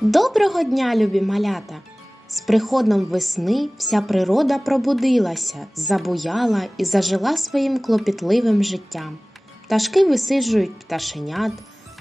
Доброго дня, любі малята! З приходом весни вся природа пробудилася, забуяла і зажила своїм клопітливим життям. Пташки висиджують пташенят,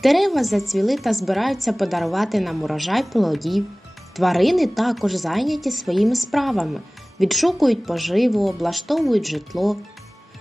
дерева зацвіли та збираються подарувати нам урожай плодів. Тварини також зайняті своїми справами, відшукують поживу, облаштовують житло.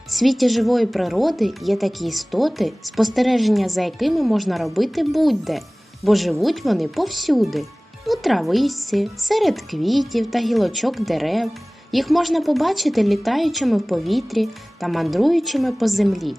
В світі живої природи є такі істоти, спостереження за якими можна робити будь-де, бо живуть вони повсюди. У травичці, серед квітів та гілочок дерев. Їх можна побачити літаючими в повітрі та мандруючими по землі.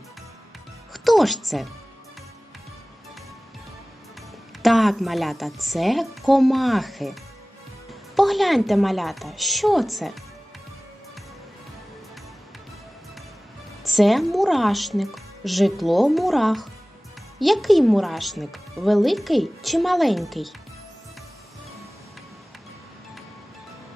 Хто ж це? Так, малята, це комахи. Погляньте, малята, що це? Це мурашник, житло мурах. Який мурашник? Великий чи маленький?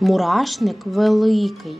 Мурашник великий.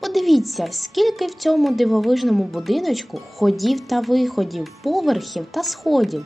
Подивіться, скільки в цьому дивовижному будиночку ходів та виходів, поверхів та сходів.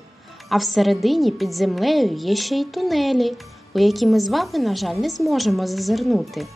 А всередині під землею є ще й тунелі, у які ми з вами, на жаль, не зможемо зазирнути.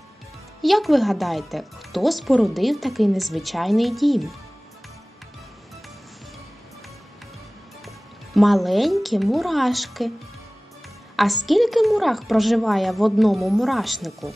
Як ви гадаєте, хто спорудив такий незвичайний дім? Маленькі мурашки. А скільки мурах проживає в одному мурашнику?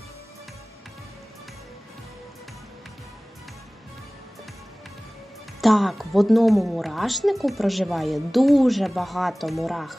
Так, в одному мурашнику проживає дуже багато мурах.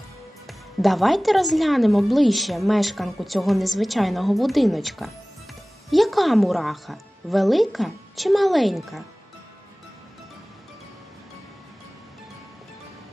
Давайте розглянемо ближче мешканку цього незвичайного будиночка. Яка мураха? Велика чи маленька?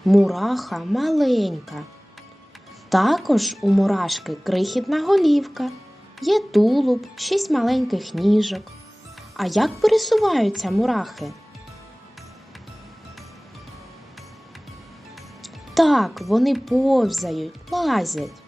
Мураха маленька. Також у мурашки крихітна голівка, є тулуб, шість маленьких ніжок. А як пересуваються мурахи? Так, вони повзають, лазять.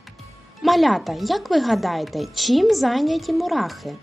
Малята, як ви гадаєте, чим зайняті мурахи?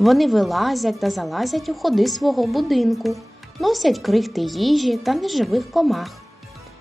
Вони вилазять та залазять у ходи свого будинку, носять крихти їжі та неживих комах.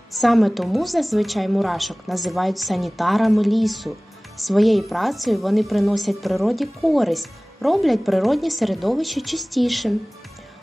Саме тому зазвичай мурашок називають санітарами лісу. Своєю працею вони приносять природі користь, роблять природні середовище чистішим.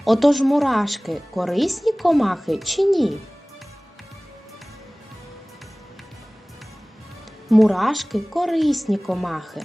Отож мурашки корисні комахи чи ні? Мурашки корисні комахи.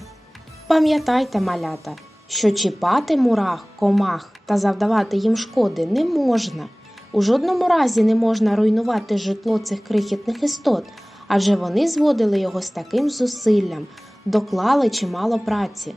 Пам'ятайте, малята, що чіпати мурах, комах та завдавати їм шкоди не можна. У жодному разі не можна руйнувати житло цих крихітних істот, адже вони зводили його з таким зусиллям, доклали чимало праці.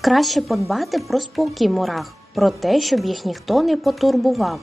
Краще подбати про спокій мурах, про те, щоб їх ніхто не потурбував.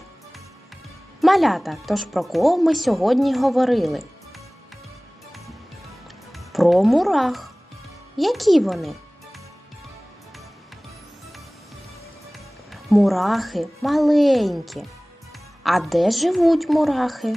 Малята, тож про кого ми сьогодні говорили? Про мурах. Які вони? Мурахи маленькі. А де живуть мурахи?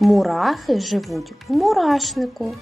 Мурахи живуть в мурашнику.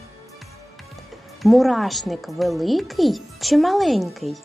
Мурашник великий чи маленький?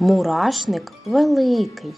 Мурашник великий.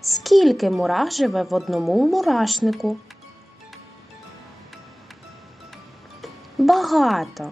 Скільки мурах живе в одному мурашнику? Багато.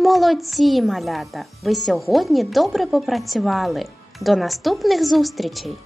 Молодці, малята! Ви сьогодні добре попрацювали. До наступних зустрічей!